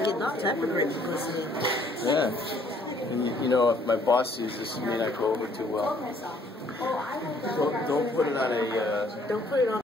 They're getting all type of great publicity. Yeah. And you, you know, if my boss sees this, it may not go over too well. Don't, don't put it on a. Uh, Don't put it on.